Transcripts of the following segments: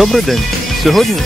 Добрий день. Сьогодні.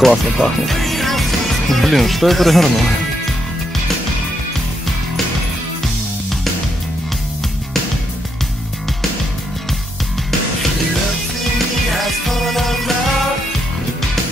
Класно пахне. Блін, що я перегорнув?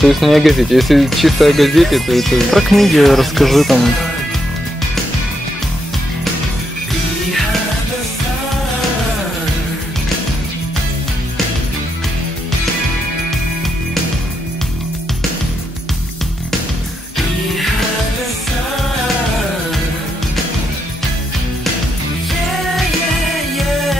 То есть не о газете. Если чисто о газете, то это... Про книги розкажи там.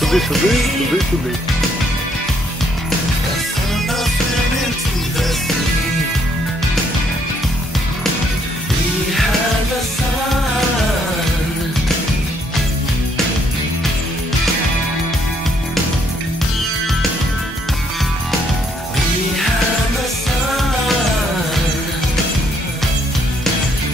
Туди, сюди,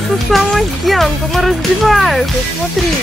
Это сам агент, он раздевается, смотрите.